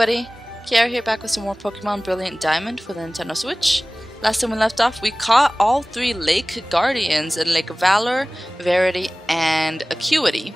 everybody! Kiara here back with some more Pokemon Brilliant Diamond for the Nintendo Switch. Last time we left off, we caught all three Lake Guardians in Lake Valor, Verity, and Acuity.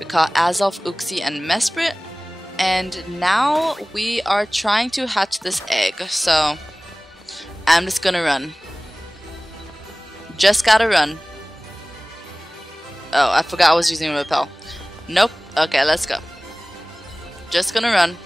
We caught Azelf, Uxie, and Mesprit, and now we are trying to hatch this egg, so I'm just gonna run. Just gotta run. Oh, I forgot I was using Repel. Nope. Okay, let's go. Just gonna run.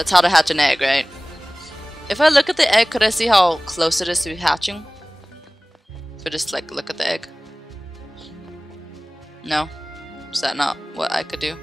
That's how to hatch an egg, right? If I look at the egg, could I see how close it is to hatching? If I just like look at the egg. No? Is that not what I could do?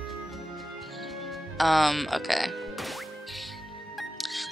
Um, okay.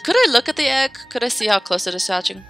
Could I look at the egg? Could I see how close it is to hatching?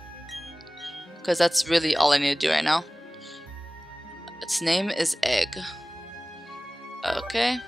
Because that's really all I need to do right now. Its name is Egg. Okay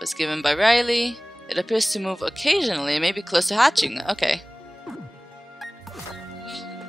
was given by Riley. It appears to move occasionally, maybe close to hatching. Okay.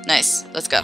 Nice. Let's go.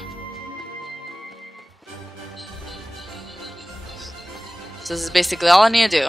So this is basically all I need to do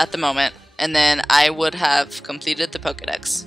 at the moment. And then I would have completed the Pokedex.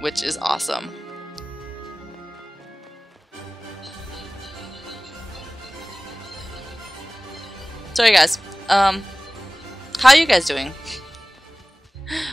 Which is awesome. Sorry guys. Um, how are you guys doing?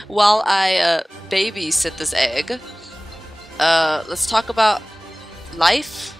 While I uh, babysit this egg, uh, let's talk about life.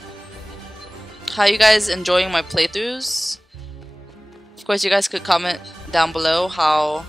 How you guys enjoying my playthroughs? Of course, you guys could comment down below how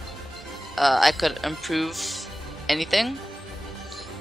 uh, I could improve anything.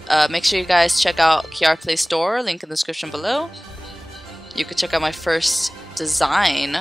Uh, make sure you guys check out Kiara Playz Store, link in the description below. You could check out my first design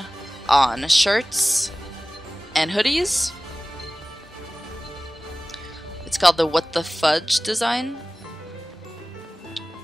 on shirts and hoodies. It's called the What the Fudge design.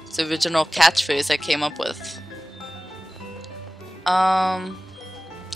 It's the original catchphrase I came up with. Um,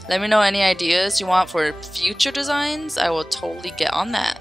let me know any ideas you want for future designs. I will totally get on that.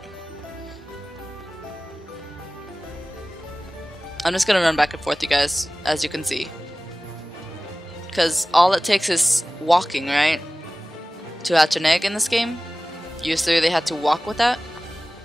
I'm just gonna run back and forth, you guys, as you can see. Because all it takes is walking, right? To hatch an egg in this game. Usually they had to walk with that.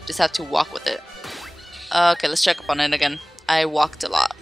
Just have to walk with it. Uh, okay, let's check up on it again. I walked a lot.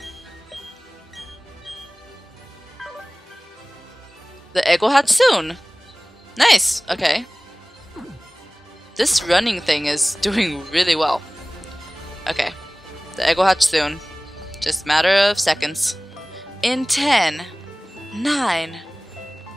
The egg will hatch soon. Nice. Okay. This running thing is doing really well. Okay. The egg will hatch soon. Just matter of seconds. In 10, 9,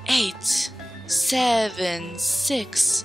8, 7, 6,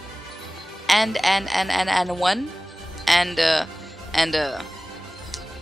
and, and and and and one and uh and uh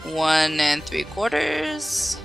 one and three quarters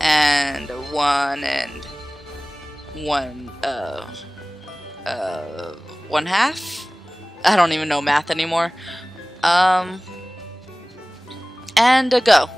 and one and one uh uh one half. I don't even know math anymore. Um and a go.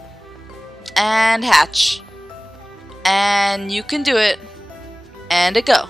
And hatch. And you can do it. And a go.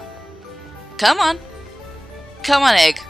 Come on. Come on egg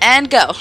and go.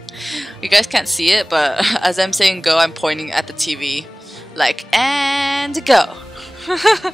you guys can't see it, but as I'm saying go, I'm pointing at the TV. Like, and go.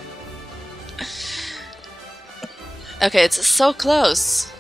okay, it's so close.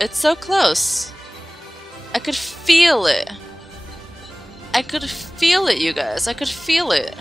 It's so close. I could feel it. I could feel it, you guys. I could feel it.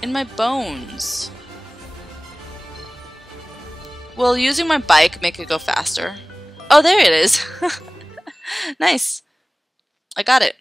In my bones. Will using my bike make it go faster? Oh, there it is. nice. I got it.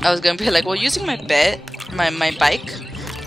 I was gonna be like, well, using my bit, my, my bike,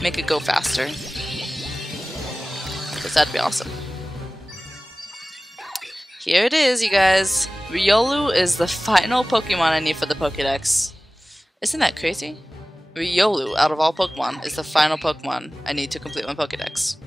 make it go faster. Because that'd be awesome. Here it is, you guys. Riolu is the final Pokemon I need for the Pokedex. Isn't that crazy? Riolu, out of all Pokemon, is the final Pokemon I need to complete my Pokedex.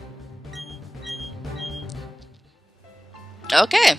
Okay.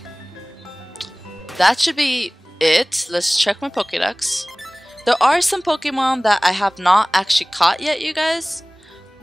that should be it. Let's check my Pokedex. There are some Pokemon that I have not actually caught yet, you guys.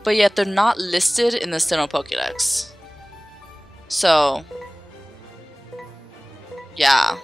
But yet they're not listed in the Sinnoh Pokedex. So, yeah.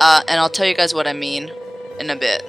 Uh, and I'll tell you guys what I mean in a bit.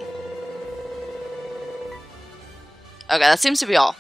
Okay, that seems to be all.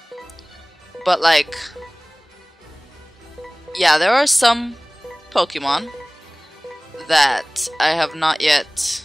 But like, yeah, there are some Pokemon that I have not yet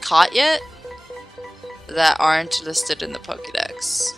caught yet that aren't listed in the Pokedex.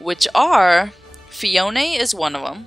Which are, Phione is one of them.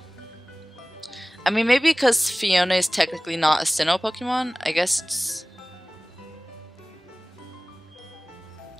I mean, maybe because Phione is technically not a Sinnoh Pokemon, I guess it's...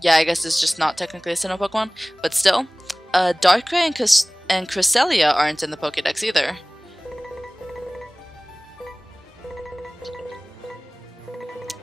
Yeah, I guess it's just not technically a Sinnoh Pokemon, but still. Uh, Darkrai and, Cres and Cresselia aren't in the Pokedex either.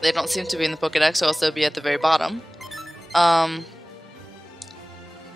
They don't seem to be in the Pokedex, so they'll be at the very bottom. Um,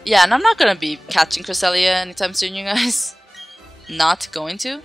yeah, and I'm not gonna be catching Cresselia anytime soon, you guys. not going to.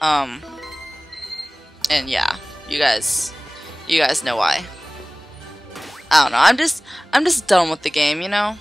Um, and yeah, you guys, you guys know why. I don't know. I'm just, I'm just done with the game, you know.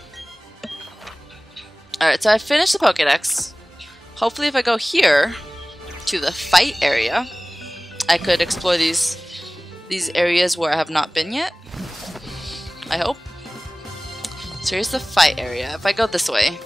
All right, so I finished the Pokedex. Hopefully, if I go here to the fight area, I could explore these these areas where I have not been yet. I hope. So here's the fight area. If I go this way.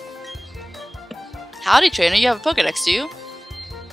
Howdy, trainer. You have a Pokedex, do you?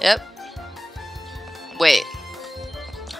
Yep. Wait.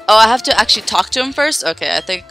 Oh, I have to actually talk to him first? Okay, I think...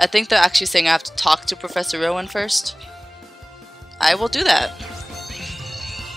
I think they're actually saying I have to talk to Professor Rowan first. I will do that.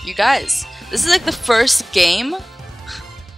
You guys, this is like the first game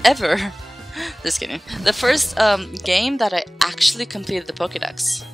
ever Just kidding. The first um, game that I actually completed the Pokedex.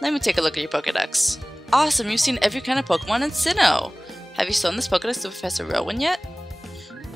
Let me take a look at your Pokedex. Awesome, you've seen every kind of Pokemon in Sinnoh. Have you shown this Pokedex to Professor Rowan yet?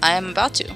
I am about to.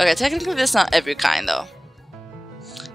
Okay, technically that's not every kind though.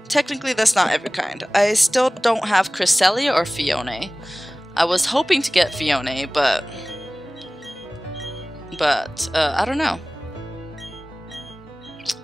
Technically that's not every kind. I still don't have Cresselia or Phione. I was hoping to get Phione, but but uh, I don't know.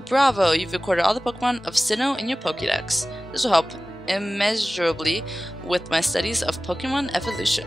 Bravo! You've recorded all the Pokemon of Sinnoh in your Pokédex. This will help immeasurably with my studies of Pokemon evolution.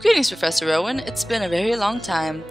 Greetings, Professor Rowan. It's been a very long time.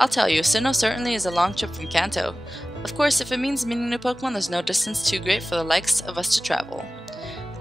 I'll tell you, Sinnoh certainly is a long trip from Kanto. Of course, if it means meeting new Pokemon, there's no distance too great for the likes of us to travel.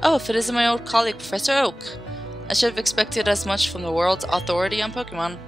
Oh, if it isn't my old colleague, Professor Oak. I should have expected as much from the world's authority on Pokemon.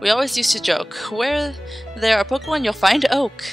We always used to joke, where there are Pokemon you'll find Oak.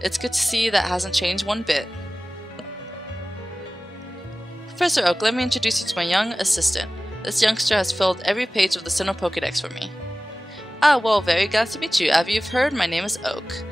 It's good to see that hasn't changed one bit. Professor Oak, let me introduce you to my young assistant. This youngster has filled every page of the Sinnoh Pokedex for me. Ah, well, very glad to meet you. As you've heard, my name is Oak.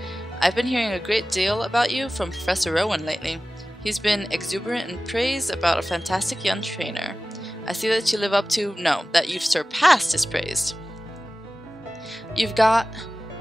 I've been hearing a great deal about you from Professor Rowan lately. He's been exuberant in praise about a fantastic young trainer. I see that you live up to, no, that you've surpassed his praise. You've got,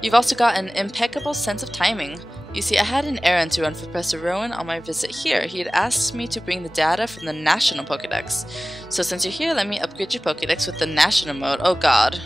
you've also got an impeccable sense of timing. You see, I had an errand to run for Professor Rowan on my visit here. He had asked me to bring the data from the National Pokedex. So since you're here, let me upgrade your Pokedex with the National mode. Oh god.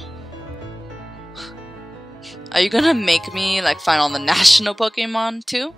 Are you gonna make me, like, find all the National Pokemon, too?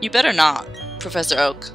You better not, Professor Oak.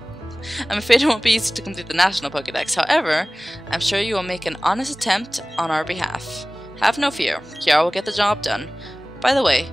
I'm afraid it won't be easy to complete the National Pokedex, however, I'm sure you will make an honest attempt on our behalf. Have no fear, Kiara will get the job done. By the way,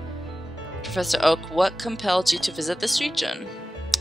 Professor Oak, what compelled you to visit this region?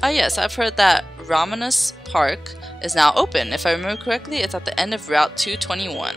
Ah yes, I've heard that Ramanas Park is now open. If I remember correctly, it's at the end of Route 221.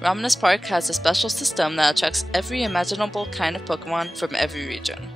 Ramanas Park has a special system that attracts every imaginable kind of Pokemon from every region.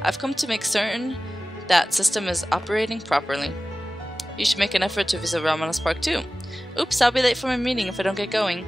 I've come to make certain that system is operating properly. You should make an effort to visit Ramanas Park too. Oops, I'll be late for my meeting if I don't get going.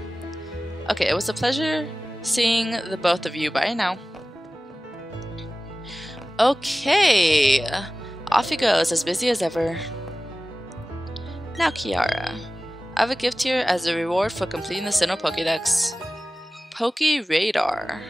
Okay, it was a pleasure seeing the both of you. Bye now. Okay, off he goes, as busy as ever. Now, Kiara, I have a gift here as a reward for completing the Sinnoh Pokédex. Poke Radar.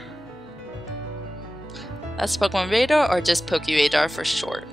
That's Pokemon Radar or just Poke Radar for short.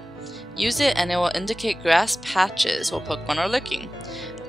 Use it and it will indicate grass patches while Pokemon are lurking.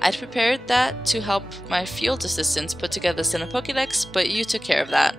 I'd prepared that to help my field assistants put together Sinnoh Pokédex, but you took care of that.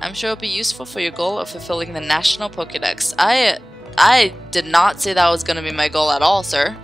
I'm sure it'll be useful for your goal of fulfilling the National Pokedex. I I did not say that was going to be my goal at all, sir.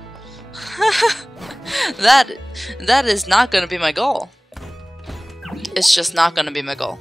that that is not going to be my goal. It's just not going to be my goal.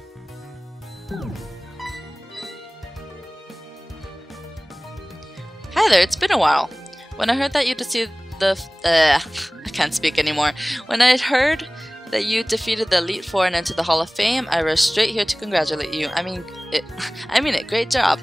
Hi there, it's been a while. When I heard that you defeated the uh, I can't speak anymore. When I heard that you defeated the Elite Four and entered the Hall of Fame, I rushed straight here to congratulate you. I mean it. I mean it. Great job.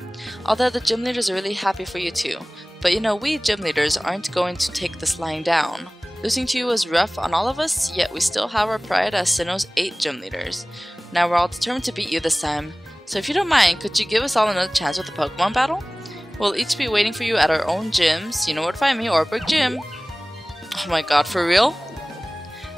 Although the gym leaders are really happy for you too. But you know, we gym leaders aren't going to take this lying down. Losing to you was rough on all of us, yet we still have our pride as Sinnoh's eight gym leaders. Now we're all determined to beat you this time. So if you don't mind, could you give us all another chance with the Pokemon battle? We'll each be waiting for you at our own gyms. You know where to find me, Oreburgh Gym. Oh my god, for real?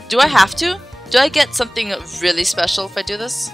Do I have to? Do I get something really special if I do this?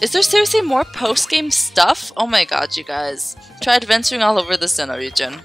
Is there seriously more post-game stuff? Oh my god, you guys. Try adventuring all over the Sinnoh region.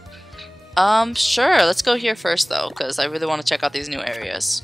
Um, sure. Let's go here first, though, because I really want to check out these new areas.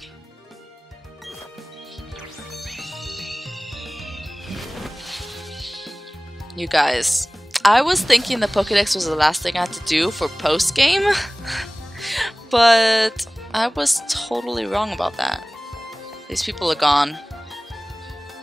You guys, I was thinking the Pokedex was the last thing I had to do for post-game, but I was totally wrong about that. These people are gone.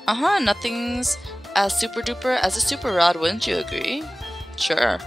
Uh-huh, nothing's as super duper as a super rod, wouldn't you agree? Sure.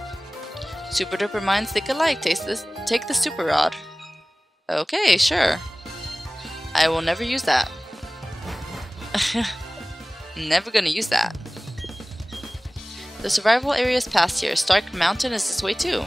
Super duper minds think alike. Taste this, take the super rod. Okay, sure. I will never use that. never gonna use that. The survival area is past here. Stark Mountain is this way too.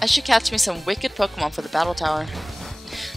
I should catch me some wicked Pokemon for the battle tower.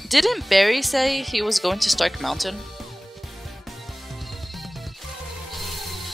Didn't Barry say he was going to Stark Mountain?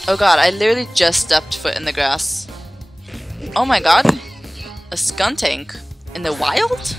Oh god, I literally just stepped foot in the grass. Oh my god. A Skuntank. In the wild?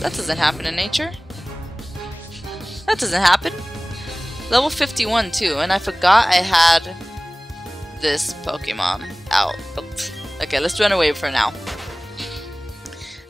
That doesn't happen in nature. That doesn't happen. Level 51 too, and I forgot I had this Pokemon out. Okay, let's run away for now.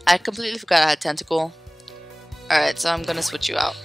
I completely forgot I had Tentacool. Alright, so I'm gonna switch you out.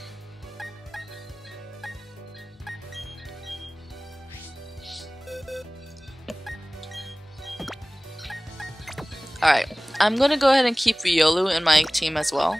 Alright, I'm gonna go ahead and keep Riolu in my team as well.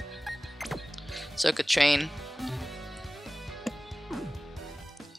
So I could train.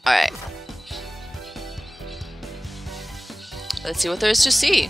Alright. Let's see what there is to see.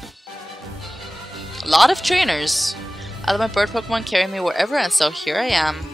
A lot of trainers. I let my bird Pokemon carry me wherever and so here I am.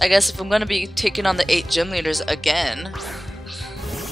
I guess if I'm gonna be taking on the 8 gym leaders again,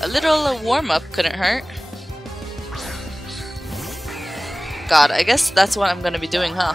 a little warm-up couldn't hurt. God, I guess that's what I'm gonna be doing, huh?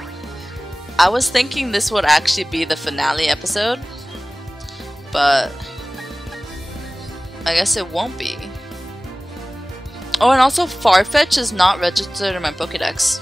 I was thinking this would actually be the finale episode, but I guess it won't be. Oh, and also Farfetch is not registered in my Pokedex.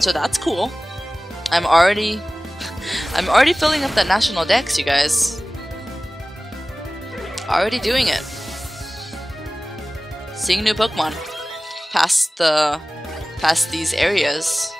So that's cool. I'm already I'm already filling up that national dex, you guys. Already doing it. Seeing new Pokemon. Past the past these areas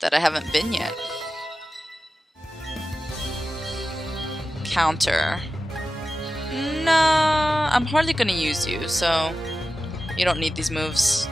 that I haven't been yet. Counter. I'm hardly gonna use you, so you don't need these moves.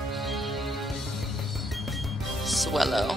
Swellow.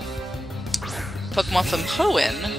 Pokemon from Hoenn.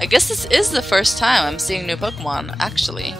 I guess this is the first time I'm seeing new Pokemon, actually.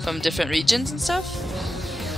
From different regions and stuff.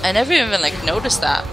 I never even like noticed that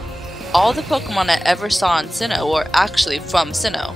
all the Pokemon I ever saw in Sinnoh were actually from Sinnoh.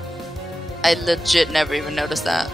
I legit never even noticed that.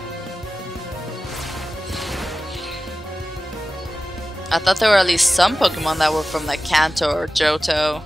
I thought there were at least some Pokemon that were from like Kanto or Johto.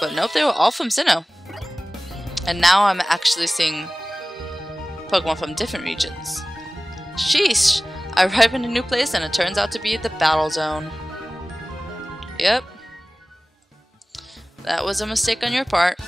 But nope, they were all from Sinnoh. And now I'm actually seeing Pokemon from different regions. Sheesh! I arrive in a new place and it turns out to be the Battle Zone. Yep, that was a mistake on your part.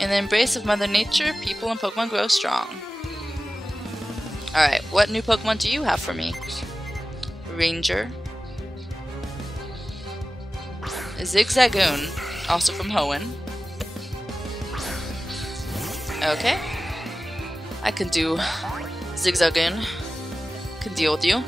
In the embrace of Mother Nature, people and Pokemon grow strong. Alright, what new Pokemon do you have for me? Ranger. Zigzagoon, also from Hoenn. Okay. I can do Zigzagoon. Can deal with you.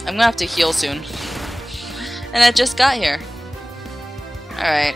I'm gonna have to heal soon. And I just got here. Alright.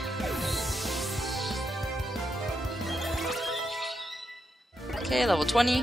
Okay, level 20.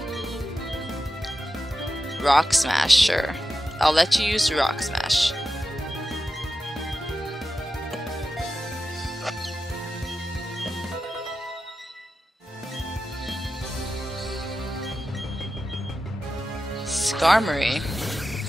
Rock Smash, sure. I'll let you use Rock Smash. Skarmory.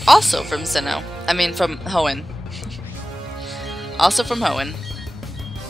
Also from Sinnoh. I mean from Hoenn. also from Hoenn.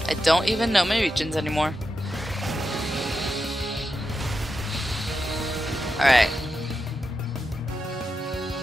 I don't even know my regions anymore. Alright.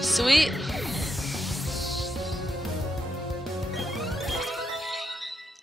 Sweet.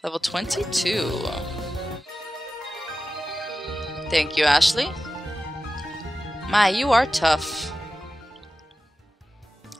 Level 22. Thank you, Ashley. My, you are tough.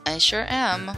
I sure am.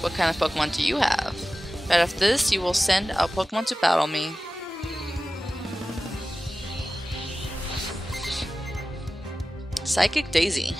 What kind of Pokemon do you have? Right after this, you will send a Pokemon to battle me. Psychic Daisy.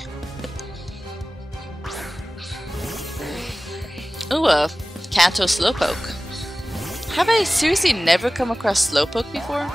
Ooh, a Kanto Slowpoke. Have I seriously never come across Slowpoke before?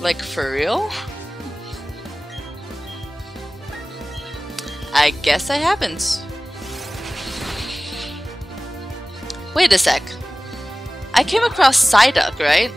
Like, for real? I guess I haven't. Wait a sec. I came across Psyduck, right?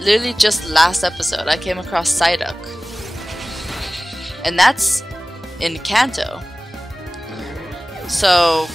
Literally just last episode, I came across Psyduck. And that's in Kanto. So,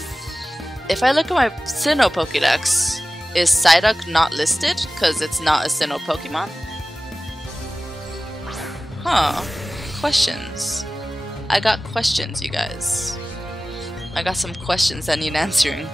if I look at my Sinnoh Pokedex, is Psyduck not listed because it's not a Sinnoh Pokemon? Huh. Questions. I got questions, you guys. I got some questions that need answering.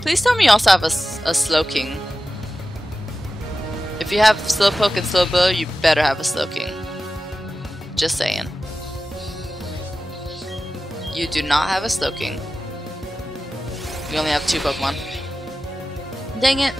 Please tell me you also have a, a Slowking. If you have Slowpoke and Slowbro, you better have a Slowking. Just saying. You do not have a Slowking. You only have two Pokemon. Dang it.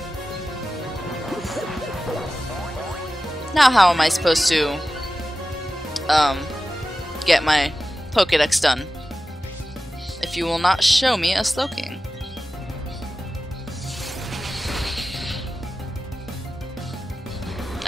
Now how am I supposed to um, get my Pokedex done. If you will not show me a Slowking.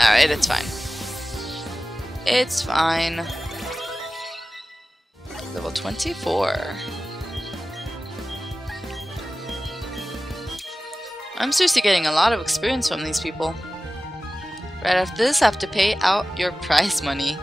Alright, it's fine. It's fine. Level 24. I'm seriously getting a lot of experience from these people. Right after this, I have to pay out your prize money.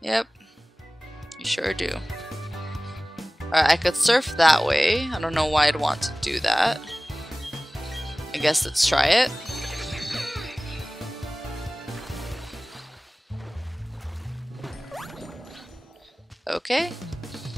Yep. You sure do. Alright, I could surf that way. I don't know why I'd want to do that. I guess let's try it. Okay.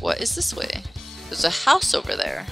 What is this way? There's a house over there.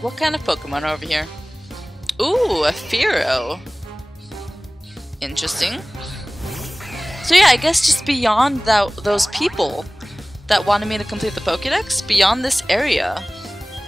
What kind of Pokemon are over here? Ooh, a Fearow. Interesting. So yeah, I guess just beyond that, those people that wanted me to complete the Pokedex, beyond this area,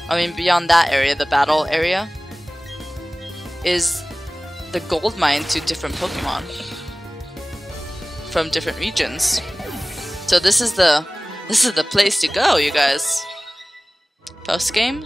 I mean beyond that area, the battle area, is the gold mine to different Pokemon from different regions. So this is the this is the place to go, you guys. Post game,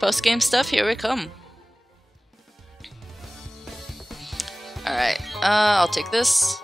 post game stuff. Here we come. Alright, uh, I'll take this.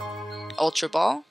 Ultra Ball.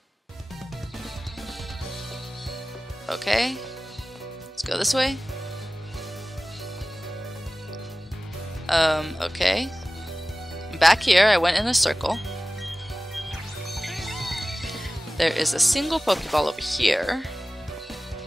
Okay. Let's go this way. Um, okay. Back here, I went in a circle. There is a single Pokeball over here.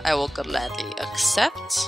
I will gladly accept.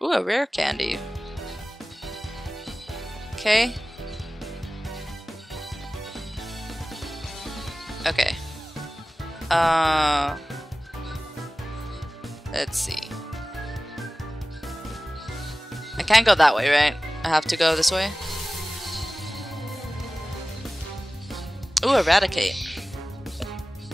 Ooh, a rare candy. Okay. Okay. Uh, let's see. I can't go that way, right? I have to go this way? Ooh, a Raticate.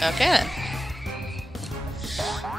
Okay then.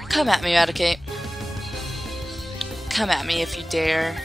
Come at me, Raticate. Come at me if you dare.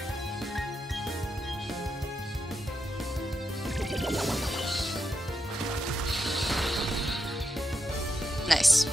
Nice.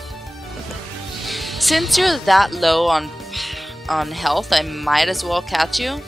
Since you're that low on on health, I might as well catch you.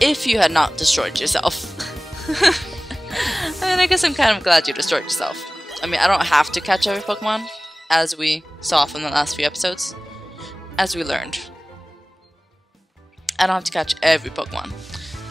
If you had not destroyed yourself. I mean, I guess I'm kind of glad you destroyed yourself. I mean, I don't have to catch every Pokemon, as we saw from the last few episodes. As we learned. I don't have to catch every Pokemon.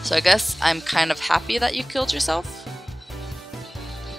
So I guess I'm kind of happy that you killed yourself.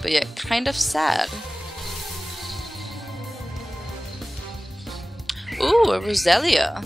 But yet kind of sad. Ooh, a Roselia.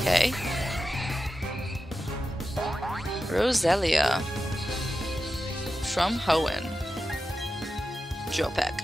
Okay. Roselia. From Hoenn. Jopek.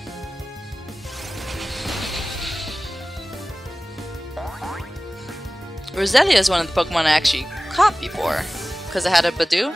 Roselia is one of the Pokemon I actually caught before, because I had a Budew.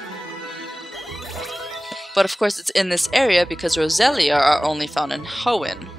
But of course it's in this area because Roselia are only found in Hoenn.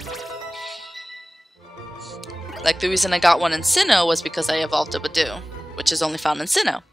Like the reason I got one in Sinnoh was because I evolved a Budew, which is only found in Sinnoh.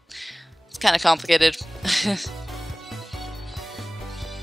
It's kind of complicated.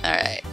Alright.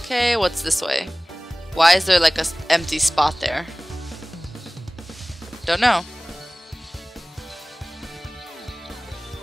Okay, what's this way? Why is there like a empty spot there? Don't know.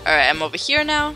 Alright, I'm over here now.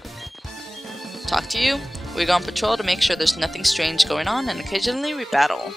Talk to you. We go on patrol to make sure there's nothing strange going on, and occasionally we battle.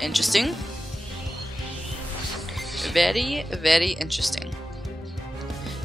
Interesting. Very, very interesting.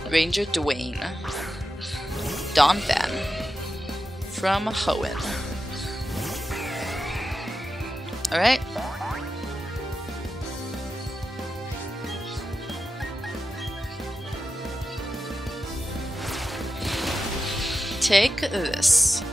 Ranger Dwayne. Donphan. From Hoenn. Alright. Take this.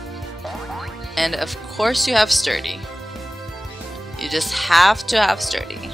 And of course you have Sturdy. You just have to have Sturdy.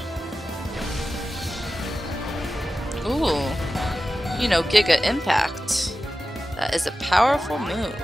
Ooh. You know, Giga Impact. That is a powerful move.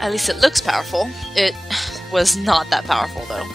At least it looks powerful. It was not that powerful though.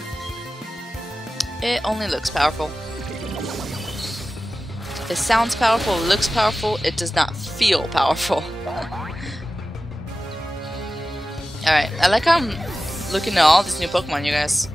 It only looks powerful. It sounds powerful, looks powerful, it does not feel powerful. Alright, I like how I'm looking at all these new Pokemon, you guys.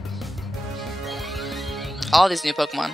All these new Pokemon.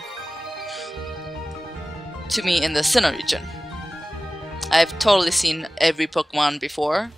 To me in the Sinnoh region. I've totally seen every Pokemon before.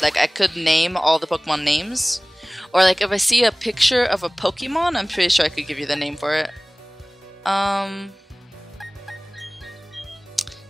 Like, I could name all the Pokemon names. Or, like, if I see a picture of a Pokemon, I'm pretty sure I could give you the name for it. Um...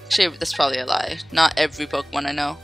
Actually, that's probably a lie. Not every Pokemon I know.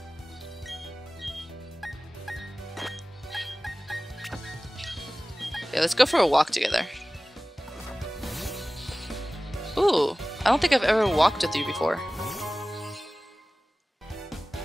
Okay, let's go for a walk together. Ooh, I don't think I've ever walked with you before.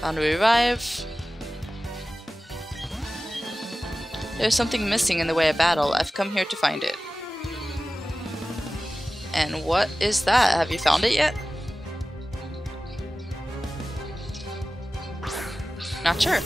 A revive. There's something missing in the way of battle. I've come here to find it. And what is that? Have you found it yet? Not sure.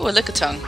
Ooh, a Lickitung.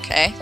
Okay.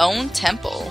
Own Tempo.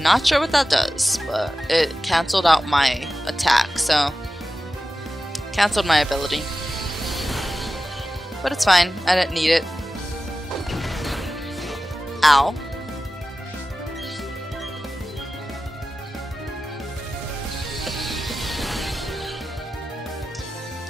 Not sure what that does, but it cancelled out my attack, so cancelled my ability. But it's fine. I didn't need it. Ow.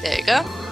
There you go.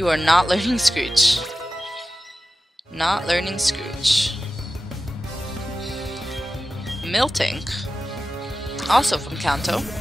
You are not learning Screech. Not learning Screech. Miltank. Also from Kanto.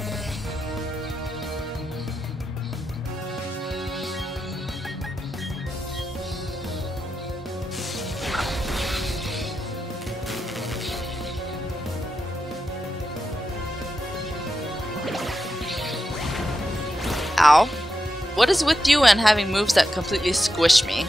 What is with you and having moves that completely squish me?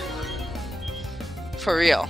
For real.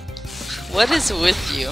What is with you?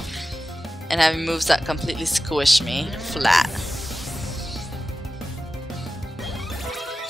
And having moves that completely squish me flat.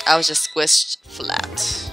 I was just squished flat.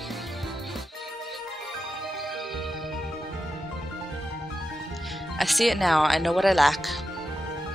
I see it now. I know what I lack.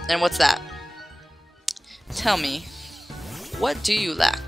And what's that? Tell me, what do you lack?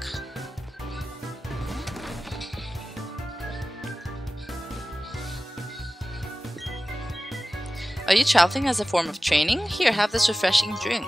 Are you traveling as a form of training? Here, have this refreshing drink.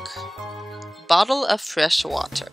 Bottle of fresh water.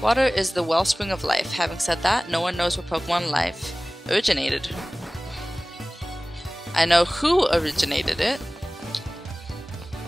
Water is the wellspring of life. Having said that, no one knows where Pokemon life originated. I know who originated it.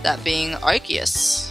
That being Arceus.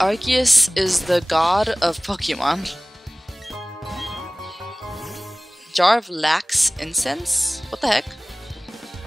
Arceus is the god of Pokemon. Jar of Lax Incense? What the heck?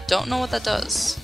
Don't know what that does.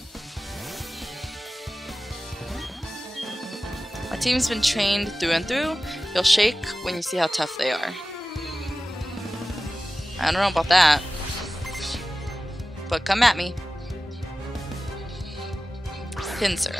My team's been trained through and through. You'll shake when you see how tough they are. I don't know about that. But come at me. Pinsir.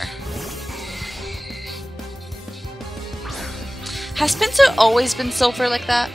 Has Pinsir always been silver like that?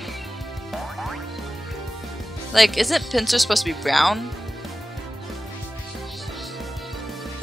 Like, isn't Pinsir supposed to be brown?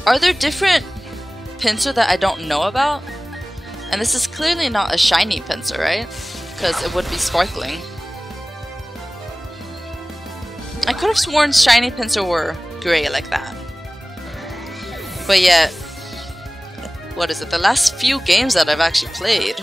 Are there different Pinsir that I don't know about? And this is clearly not a shiny Pinsir, right? Because it would be sparkling. I could have sworn shiny Pinsir were gray like that. But yet, what is it? The last few games that I've actually played,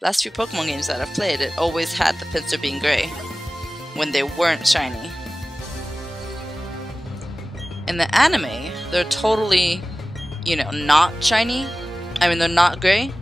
last few Pokemon games that I've played, it always had the Pinsir being gray when they weren't shiny. In the anime, they're totally, you know, not shiny. I mean, they're not gray.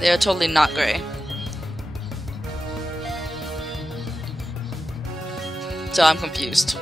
They are totally not gray. So I'm confused.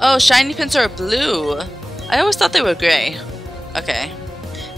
Oh, shiny Pinsir are blue. I always thought they were gray. Okay.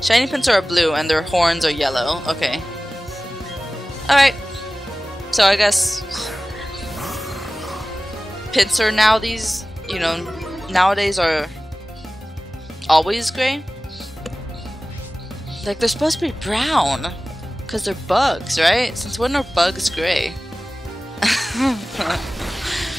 Shiny Pinsir are blue and their horns are yellow. Okay. Alright. So I guess Pinsir now these, you know, nowadays are always gray. Like they're supposed to be brown because they're bugs, right? Since when are bugs gray?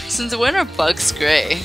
Since when are bugs gray?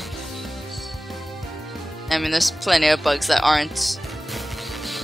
I mean, there's plenty of bugs that aren't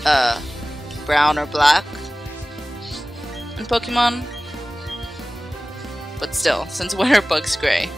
uh, brown or black in Pokemon. But still, since are bugs gray?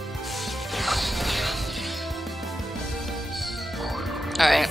Alright.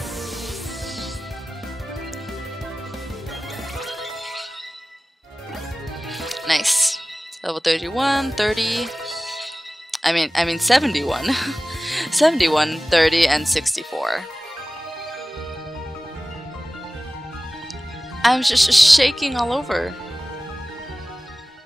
Nice. Level 31, 30. I mean, I mean 71. 71, 30, and 64. I'm just shaking all over.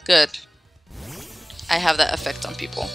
Good. I have that effect on people.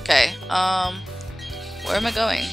Okay, um, where am I going?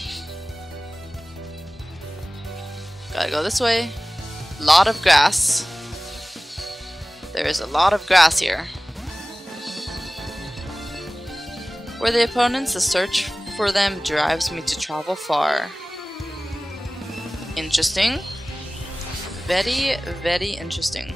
Gotta go this way. Lot of grass. There is a lot of grass here. Where the opponents, the search for them drives me to travel far. Interesting. Very, very interesting.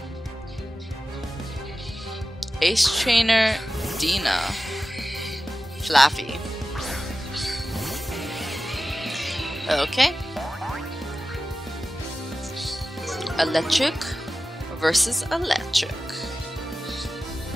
Ace Trainer Dina. Flaaffy. Okay. Electric versus electric.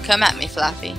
Come at me, Flaaffy.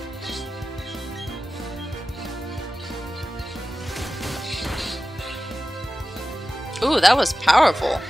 Ooh, that was powerful.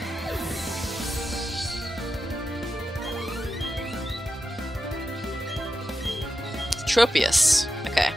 Tropius. Okay.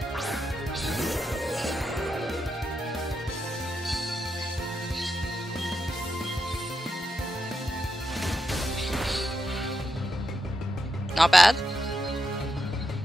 Not bad.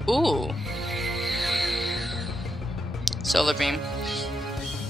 Ooh. Solar Beam.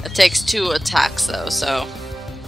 It takes two attacks though, so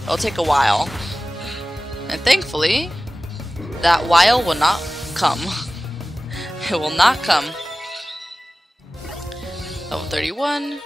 It'll take a while. And thankfully, that while will not come. it will not come. Level 31.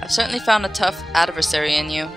I've certainly found a tough adversary in you.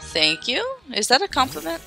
Thank you? Is that a compliment?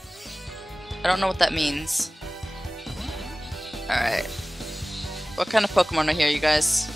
I don't know what that means. Alright. What kind of Pokemon are here, you guys?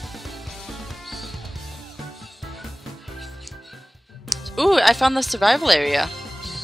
Ooh, I found the survival area.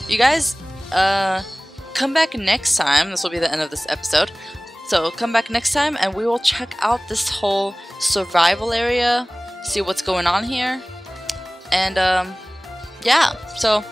You guys, uh, come back next time. This will be the end of this episode. So come back next time and we will check out this whole survival area, see what's going on here. And, um, yeah, so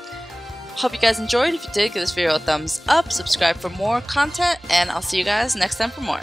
hope you guys enjoyed. If you did, give this video a thumbs up, subscribe for more content, and I'll see you guys next time for more.